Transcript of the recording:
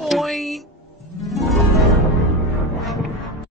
point.